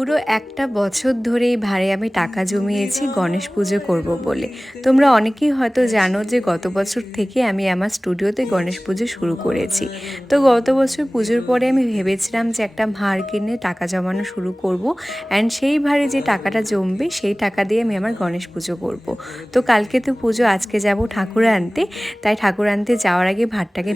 পুরো একটা বছর ধরে এই ভাড়ে আমি টাকা জমিয়েছি গণেশ পুজো করব বলে। তোমরা অনেকেই হয়তো জানো যে গত বছর থেকে আমি আমার স্টুডিওতে গণেশ পুজো শুরু করেছি। তো গত বছর পুজোর পরে আমি ভেবেছিলাম যে একটা ভাড় কিনে টাকা জমানো শুরু করব অ্যান্ড সেই ভাড়ে যে টাকাটা জমবে সেই টাকা দিয়ে আমি আমার গণেশ পুজো করব। তো কালকে তো পুজো, আজকে যাব ঠাকুর আনতে। তাই ঠাকুর আনতে যাওয়ার আগে ভাতটাকে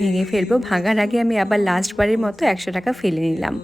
ভেঙে ফেলব। ভাঙার আগে আমি আবার লাস্ট বারের মতো একশো টাকা ফেলে নিলাম।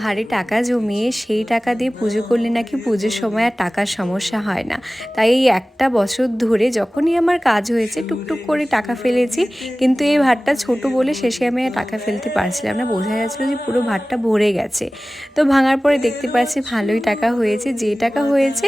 ভারী টাকা জমিয়ে সেই টাকা দিয়ে পুজো করলে নাকি পুজোর সময় আর টাকার সমস্যা হয় না। তাই এই একটা বছর ধরে যখনই আমার কাজ হয়েছে, টুকটুক করে টাকা ফেলেছি, কিন্তু এই ভাতটা ছোট বলে শেষে আমি আর টাকা ফেলতে পারছিলাম না। বোঝা যাচ্ছিল যে পুরো ভাতটা ভরে গেছে। তো ভাঙার পরে দেখতে পাচ্ছি ভালোই টাকা হয়েছে, যে টাকা হয়েছে,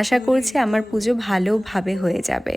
আশা করছি আমার পুজো ভালোভাবে হয়ে যাবে।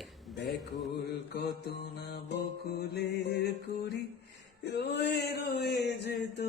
রয়ে রয়ে যেত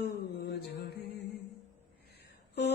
ও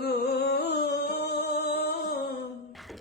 গো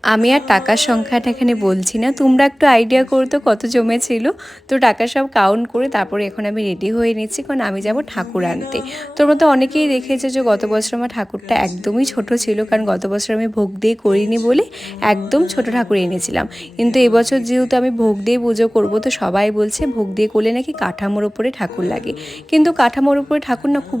আমি আর টাকার সংখ্যাটা এখানে বলছি না। তোমরা একটু আইডিয়া করো তো কত জমেছিল। তো টাকা সব কাউন্ট করে তারপরে এখন আমি রেডি হয়ে নিচ্ছি। কারণ আমি যাব ঠাকুর আনতে। তোমরা তো অনেকেই দেখেছ যে গত বছর আমার ঠাকুরটা একদমই ছোট ছিল। কারণ গত বছর আমি ভোগ দিয়ে করিনি বলে একদম ছোট ঠাকুর এনেছিলাম। কিন্তু এবছর যেহেতু আমি ভোগ দিয়ে পুজো করব, তো সবাই বলছে ভোগ দিয়ে করলে নাকি কাঠামোর ওপরে ঠাকুর লাগে। কিন্তু কাঠামোর ওপরে ঠাকুর না খুব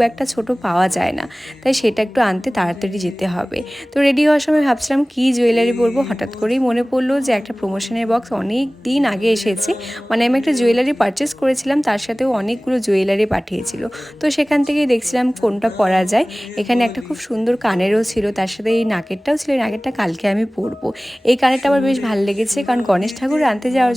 একটা ছোট পাওয়া যায় না। তাই সেটা একটু আনতে তাড়াতাড়ি যেতে হবে। তো রেডি হওয়ার সময় ভাবছিলাম কী জুয়েলারি পরবো হঠাৎ করেই মনে পড়ল যে একটা প্রমোশনের বক্স অনেক দিন আগে এসেছে। মানে আমি একটা জুয়েলারি পারচেস করেছিলাম, তার সাথেও অনেকগুলো জুয়েলারি পাঠিয়েছিল। তো সেখান থেকেই দেখছিলাম কোনটা পরা যায়। এখানে একটা খুব সুন্দর কানেরও ছিল, তার সাথে এই নাকেরটাও ছিল, এই নাকেরটা কালকে আমি পরবো। এই কানেরটা আমার বেশ ভালো লেগেছে, কারণ গণেশ ঠাকুর আনতে যাওয়ার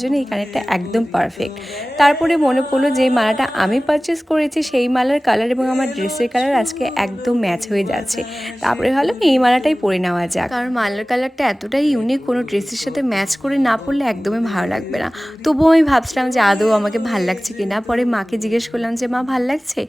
জন্য এই কানেরটা একদম পারফেক্ট তারপরে মনে পড়ল যে মালাটা আমি পারচেস করেছি, সেই মালার কালার এবং আমার ড্রেসের কালার আজকে একদম ম্যাচ হয়ে যাচ্ছে। তারপরে ভাবলাম এই মালাটাই পরে নেওয়া যাক। কারণ মালার কালারটা এতটাই ইউনিক কোনো ড্রেসের সাথে ম্যাচ করে না পরলে একদমই ভালো লাগবে না। তবুও আমি ভাবছিলাম যে আদৌ আমাকে ভালো লাগছে কিনা। পরে মাকে জিজ্ঞেস করলাম যে, মা, ভালো লাগছে?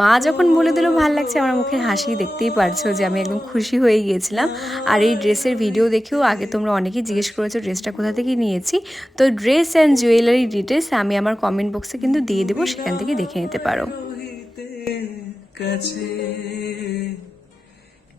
মা যখন বলে দিল ভালো লাগছে, আমার মুখে হাসি দেখতেই পারছ যে আমি একদম খুশি হয়ে গিয়েছিলাম। আর এই ড্রেসের ভিডিও দেখেও আগে তোমরা অনেকেই জিজ্ঞেস করেছ ড্রেসটা কোথা থেকে নিয়েছি? তো ড্রেস অ্যান্ড জুয়েলারি ডিটেলস আমি আমার কমেন্ট বক্সে কিন্তু দিয়ে দেবো, সেখান থেকে দেখে নিতে পারো।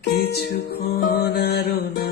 কিছুক্ষণ আরও নয়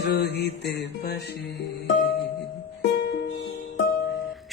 রহিতে পাশে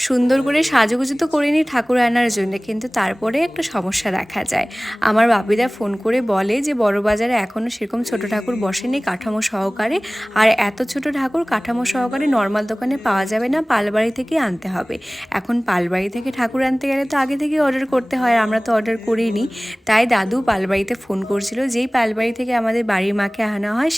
সুন্দর করে সাজুগুজু তো করিনি ঠাকুর আনার জন্য, কিন্তু তারপরে একটা সমস্যা দেখা যায়। আমার বাপিদা ফোন করে বলে যে, বড় বাজারে এখনও সেরকম ছোট ঠাকুর বসেনি কাঠামো সহকারে, আর এত ছোট ঠাকুর কাঠামো সহকারে নর্মাল দোকানে পাওয়া যাবে না, পালবাড়ি থেকে আনতে হবে। এখন পালবাড়ি থেকে ঠাকুর আনতে গেলে তো আগে থেকে অর্ডার করতে হয় আমরা তো অর্ডার করিনি। তাই দাদু পালবাড়িতে ফোন করছিল, যেই পালবাড়ি থেকে আমাদের বাড়ির মাকে আনা হয়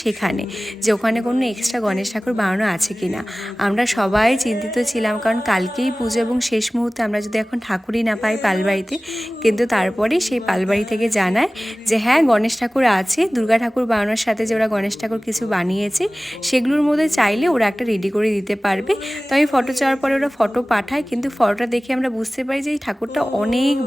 সেখানে, যে ওখানে কোনো এক্সট্রা গণেশ ঠাকুর বানানো আছে কিনা? আমরা সবাই চিন্তিত ছিলাম, কারণ কালকেই পুজো এবং শেষ মুহূর্তে আমরা যদি এখন ঠাকুরই না পাই পালবাড়িতে, কিন্তু তারপরে সেই পালবাড়ি থেকে জানায় যে হ্যাঁ গণেশ ঠাকুর আছে, দুর্গা ঠাকুর বানানোর সাথে যে ওরা গণেশ ঠাকুর কিছু বানিয়েছে, সেগুলোর মধ্যে চাইলে ওরা একটা রেডি করে দিতে পারবে। তো আমি ফটো চাওয়ার পরে ওরা ফটো পাঠায়, কিন্তু ফটোটা দেখে আমরা বুঝতে পারি যে এই ঠাকুরটা অনেক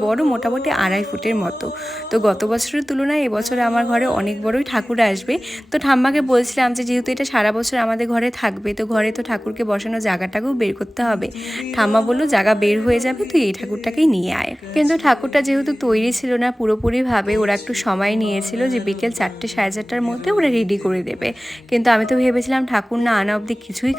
বড়, মোটামুটি আড়াই ফুটের মতো। তো গত বছরের তুলনায় এবছর আমার ঘরে অনেক বড়ই ঠাকুর আসবে। তো ঠাম্মাকে বলছিলাম যে যেহেতু এটা সারা বছর আমাদের ঘরে থাকবে, তো ঘরে তো ঠাকুরকে বসানোর জায়গাটাকেও বের করতে হবে। ঠাম্মা বলল জায়গা বের হয়ে যাবে, তুই এই ঠাকুরটাকেই নিয়ে আয়। কিন্তু ঠাকুরটা যেহেতু তৈরি ছিল না, পুরোপুরিভাবে ওরা একটু সময় নিয়েছিল যে বিকেল চারটে সাড়ে চারটার মধ্যে ওরা রেডি করে দেবে। কিন্তু আমি তো ভেবেছিলাম ঠাকুর না আনা অবধি কিছুই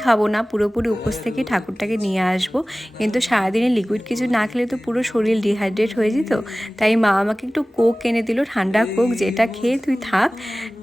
খাব না, পুরোপুরি উপোস থেকে ঠাকুরটাকে নিয়ে আসব। কিন্তু সারাদিনে লিকুইড কিছু না খেলে তো পুরো শরীর ডিহাইড্রেট হয়ে যেত। তাই মা আমাকে একটু কোক এনে দিল, ঠান্ডা কোক যেটা খেয়ে তুই থাক।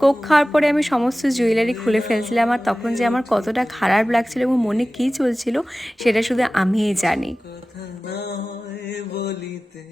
কোক খাওয়ার পরে আমি সমস্ত জুয়েলারি খুলে ফেলছিলাম আর তখন যে আমার কতটা খারাপ লাগছিল এবং মনে কী চলছিল, সেটা শুধু আমিই জানি। কথা না বলিতে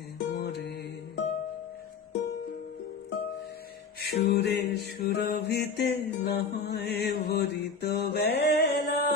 সুরে সুরভিতে না হয় ভরিত বেলা।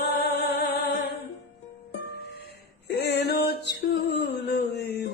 এলো ছুলো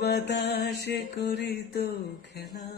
বাতাসে করিত খেলা।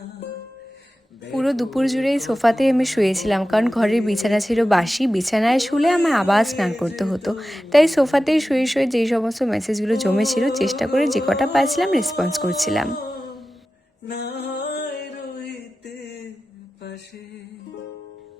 পুরো দুপুর জুড়ে এই সোফাতে আমি শুয়েছিলাম, কারণ ঘরের বিছানা ছিল বাসি। বিছানায় শুলে আমার আবার স্নান করতে হতো। তাই সোফাতেই শুয়ে শুয়ে যেই সমস্ত মেসেজগুলো জমেছিল, চেষ্টা করে যে কটা পাচ্ছিলাম রেসপন্স করছিলাম। না পাশে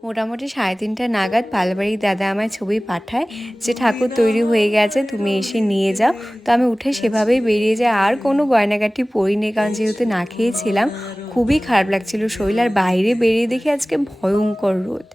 মোটামুটি সাড়ে তিনটা নাগাদ পালবাড়ির দাদা আমায় ছবি পাঠায় যে ঠাকুর তৈরি হয়ে গেছে, তুমি এসে নিয়ে যাও। তো আমি উঠে সেভাবেই বেরিয়ে যাই। আর কোনো গয়নাগাটি পরিনি, কারণ যেহেতু না খেয়েছিলাম, খুবই খারাপ লাগছিল শরীর। আর বাইরে বেরিয়ে দেখে আজকে ভয়ঙ্কর রোদ।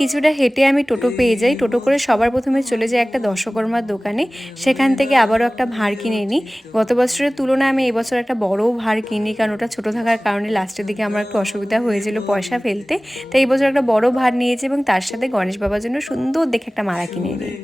কিছুটা হেঁটে আমি টোটো পেয়ে যাই। টোটো করে সবার প্রথমে চলে যাই একটা দশকর্মার দোকানে। সেখান থেকে আবারও একটা ভাঁড় কিনে নিই গত বছরের তুলনায় আমি এবছর একটা বড় ভাঁড় কিনি কারণ ওটা ছোটো থাকার কারণে লাস্টের দিকে আমার একটু অসুবিধা হয়েছিল পয়সা ফেলতে। তাই এই বছর একটা বড় ভাঁড় নিয়েছি এবং তার সাথে গণেশ বাবার জন্য সুন্দর দেখে একটা মালা কিনে নিই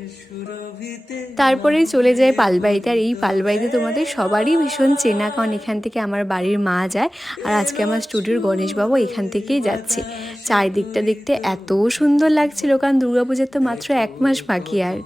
তারপরেই চলে যায় পালবাড়িতে। আর এই পালবাড়িতে তোমাদের সবারই ভীষণ চেনা, কারণ এখান থেকে আমার বাড়ির মা যায় আর আজকে আমার স্টুডিওর গণেশবাবু এখান থেকেই যাচ্ছে। চারিদিকটা দেখতে এত সুন্দর লাগছিল কারণ দুর্গাপূজার তো মাত্র এক মাস বাকি আর।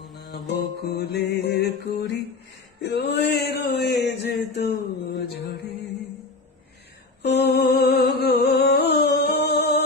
রয়ে যেত ও গো।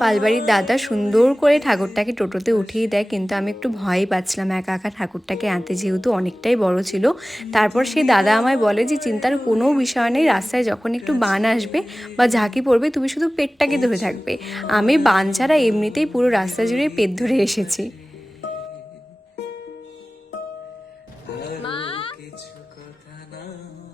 পালবাড়ির দাদা সুন্দর করে ঠাকুরটাকে টোটোতে উঠিয়ে দেয়, কিন্তু আমি একটু ভয় পাচ্ছিলাম একা একা ঠাকুরটাকে আনতে, যেহেতু অনেকটাই বড় ছিল। তারপর সেই দাদা আমায় বলে যে, চিন্তার কোনো বিষয় নেই, রাস্তায় যখন একটু বান আসবে বা ঝাঁকি পড়বে, তুমি শুধু পেটটাকে ধরে থাকবে। আমি বান ছাড়া এমনিতেই পুরো রাস্তা জুড়ে পেট ধরে এসেছি।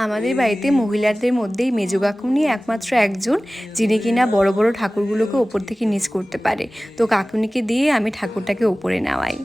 আমাদের বাড়িতে মহিলাদের মধ্যেই মেজো কাকুনি একমাত্র একজন, যিনি কিনা বড় বড় ঠাকুরগুলোকে ওপর থেকে নিচ করতে পারে। তো কাকুনিকে দিয়ে আমি ঠাকুরটাকে ওপরে নেওয়াই।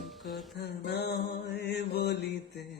বলিতে।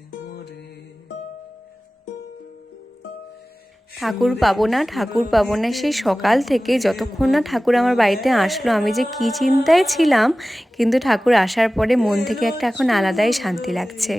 ঠাকুর পাবো না, ঠাকুর পাবো না, সেই সকাল থেকে যতক্ষণ না ঠাকুর আমার বাড়িতে আসলো, আমি যে কি চিন্তায় ছিলাম, কিন্তু ঠাকুর আসার পরে মন থেকে একটা এখন আলাদাই শান্তি লাগছে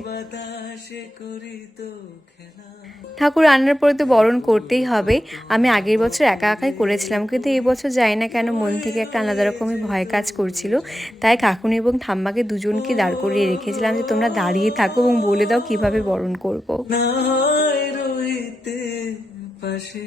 ঠাকুর রান্নার পরে তো বরণ করতেই হবে, আমি আগের বছর একা একাই করেছিলাম, কিন্তু এই বছর যাই না কেন মন থেকে একটা আলাদা রকমের ভয় কাজ করছিল, তাই কাকুনি এবং ঠাম্মাকে দুজনকে দাঁড় করিয়ে রেখেছিলাম যে তোমরা দাঁড়িয়ে থাকো এবং বলে দাও কীভাবে বরণ করব। না পাশে।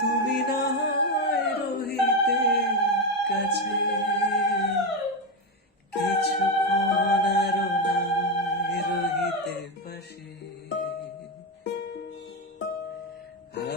তুমি না রহিতে কাছে। কিছুক্ষণ আরও না রহিতে পাশে।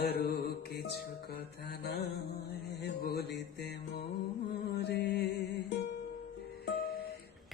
আরও কিছু কথা নয় বলিতে মোরে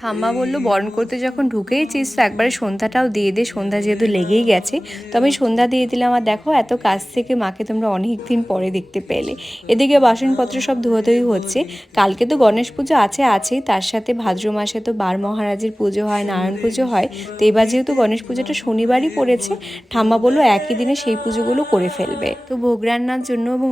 ঠাম্মা বলল, বরণ করতে যখন ঢুকেইছিস, তো একবারে সন্ধ্যাটাও দিয়ে দে, সন্ধ্যা যেহেতু লেগেই গেছে। তো আমি সন্ধ্যা দিয়ে দিলাম আর দেখো, এত কাছ থেকে মাকে তোমরা অনেক দিন পরে দেখতে পেলে। এদিকে বাসনপত্র সব ধোয়াধুয়ি হচ্ছে। কালকে তো গণেশ পুজো আছে, আছেই। তার সাথে ভাদ্র মাসে তো বার মহারাজের পুজো হয়, নারায়ণ পুজো হয়। তো এবার যেহেতু গণেশ পুজোটা শনিবারই পড়েছে, ঠাম্মা বলল, একই দিনে সেই পুজোগুলো করে ফেলবে। তো ভোগ রান্নার জন্য এবং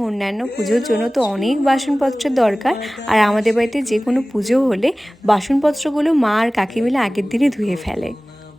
অন্যান্য পুজোর জন্য তো অনেক বাসনপত্রের দরকার। আর আমাদের বাড়িতে যে কোনো পুজো হলে বাসনপত্রগুলো মা আর কাকি মিলে আগের দিনই ধুয়ে ফেলে।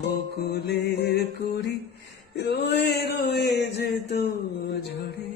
বকুলের কুড়ি রয়ে রয়ে যেত ঝরে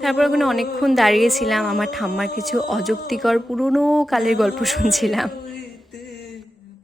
তারপর ওখানে অনেকক্ষণ দাঁড়িয়েছিলাম আমার ঠাম্মার কিছু অযৌক্তিকর পুরনো কালের গল্প শুনছিলাম।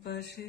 পাশে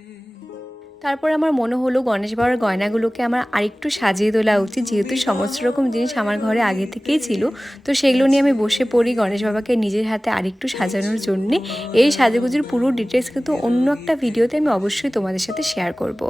তারপর আমার মনে হলো গণেশ বাবার গয়নাগুলোকে আমার আরেকটু সাজিয়ে তোলা উচিত, যেহেতু সমস্ত রকম জিনিস আমার ঘরে আগে থেকেই ছিল তো সেগুলো নিয়ে আমি বসে পড়ি গণেশ বাবাকে নিজের হাতে আরেকটু সাজানোর জন্যে এই সাজুগুজুর পুরো ডিটেলস কিন্তু অন্য একটা ভিডিওতে আমি অবশ্যই তোমাদের সাথে শেয়ার করব।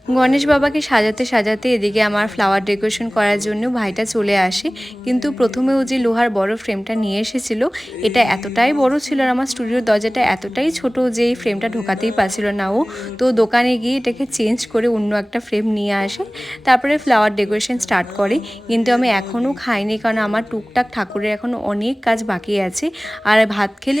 গণেশ বাবাকে সাজাতে সাজাতে এদিকে আমার ফ্লাওয়ার ডেকোরেশন করার জন্য ভাইটা চলে আসে। কিন্তু প্রথমে ও যে লোহার বড় ফ্রেমটা নিয়ে এসেছিল, এটা এতটাই বড় ছিল আর আমার স্টুডিওর দরজাটা এতটাই ছোট যে এই ফ্রেমটা ঢোকাতেই পারছিল না ও। তো দোকানে গিয়ে এটাকে চেঞ্জ করে অন্য একটা ফ্রেম নিয়ে আসে। তারপরে ফ্লাওয়ার ডেকোরেশন স্টার্ট করে। কিন্তু আমি এখনও খাইনি কারণ আমার টুকটাক ঠাকুরের এখনও অনেক কাজ বাকি আছে। আর ভাত খেলে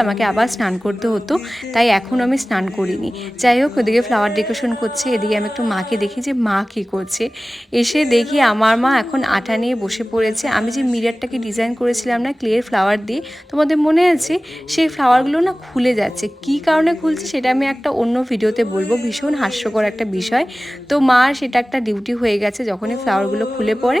আমাকে আবার স্নান করতে হতো, তাই এখন আমি স্নান করিনি। যাই হোক, ওদিকে ফ্লাওয়ার ডেকোরেশন করছে, এদিকে আমি একটু মাকে দেখি যে মা কী করছে। এসে দেখি আমার মা এখন আটা নিয়ে বসে পড়েছে। আমি যে মিরারটাকে ডিজাইন করেছিলাম না ক্লিয়ার ফ্লাওয়ার দিয়ে, তোমাদের মনে আছে? সেই ফ্লাওয়ারগুলো না খুলে যাচ্ছে। কী কারণে খুলছে সেটা আমি একটা অন্য ভিডিওতে বলব। ভীষণ হাস্যকর একটা বিষয়। তো মার সেটা একটা ডিউটি হয়ে গেছে। যখনই ফ্লাওয়ারগুলো খুলে পড়ে,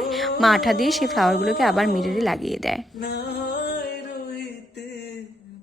মা আঠা দিয়ে সেই ফ্লাওয়ারগুলোকে আবার মিরারে লাগিয়ে দেয়।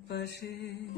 পাশে।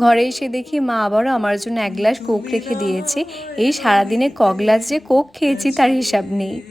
ঘরে এসে দেখি মা আবারও আমার জন্য এক গ্লাস কোক রেখে দিয়েছে। এই সারাদিনে ক গ্লাস যে কোক খেয়েছি তার হিসাব নেই।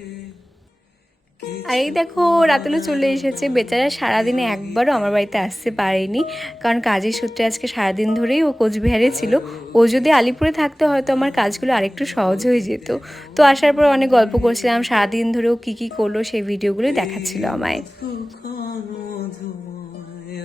আর এই দেখো, রাতুলও চলে এসেছে। বেচারা সারাদিনে একবারও আমার বাড়িতে আসতে পারেনি। কারণ কাজের সূত্রে আজকে সারাদিন ধরেই ও কোচবিহারে ছিল। ও যদি আলিপুরে থাকতে, হয়তো আমার কাজগুলো আরেকটু সহজ হয়ে যেত। তো আসার পর অনেক গল্প করছিলাম। সারাদিন ধরে ও কী কী করল সেই ভিডিওগুলোই দেখাচ্ছিল আমায়।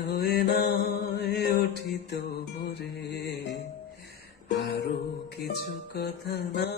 হয়ে নয় উঠিত ভোরে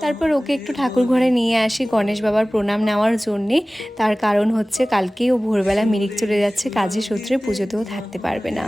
তারপর ওকে একটু ঠাকুর ঘরে নিয়ে আসি গণেশ বাবার প্রণাম নেওয়ার জন্যে। তার কারণ হচ্ছে কালকেই ও ভোরবেলা মিরিক চলে যাচ্ছে কাজের সূত্রে পুজোতেও থাকতে পারবে না।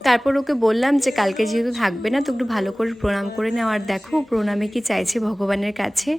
তারপর ওকে বললাম যে কালকে যেহেতু থাকবে না তো একটু ভালো করে প্রণাম করে নাও আর দেখো প্রণামে কি চাইছে ভগবানের কাছে?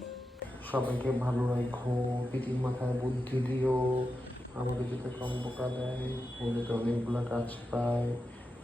সবাইকে ভালো রাখো পিতির মাথায় বুদ্ধি দিও আমাকে যাতে কম বোকা দেয় ও যাতে অনেকগুলো কাজ পায়।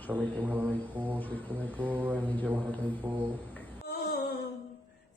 সবাইকে ভালো রাখো সুস্থ থাকো আর নিজে ভালো থাকো।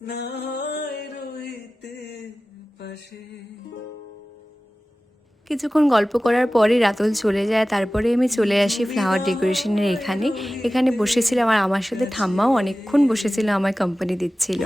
না রইতে পাশে। কিছুক্ষণ গল্প করার পরে রাতুল চলে যায় তারপরে আমি চলে আসি ফ্লাওয়ার ডেকোরেশনের এখানে। এখানে বসেছিলাম আর আমার সাথে ঠাম্মাও অনেকক্ষণ বসেছিল আমার কোম্পানি দিচ্ছিল।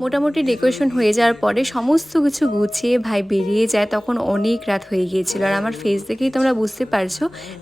মোটামুটি ডেকোরেশন হয়ে যাওয়ার পরে সমস্ত কিছু গুছিয়ে ভাই বেরিয়ে যায়, তখন অনেক রাত হয়ে গিয়েছিল। আর আমার ফেস দেখেই তোমরা বুঝতে পারছ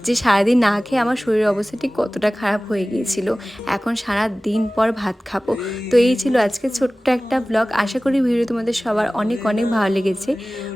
যে সারাদিন না খেয়ে আমার শরীরের অবস্থাটি কতটা খারাপ হয়ে গিয়েছিল। এখন সারা দিন পর ভাত খাব। তো এই ছিল আজকে ছোট্ট একটা ব্লগ আশা করি ভিডিও তোমাদের সবার অনেক অনেক ভালো লেগেছে।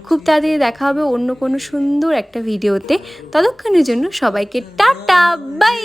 খুব তাড়াতাড়ি দেখা হবে অন্য কোনো সুন্দর একটা ভিডিওতে ততক্ষণের জন্য সবাইকে টাটা বাই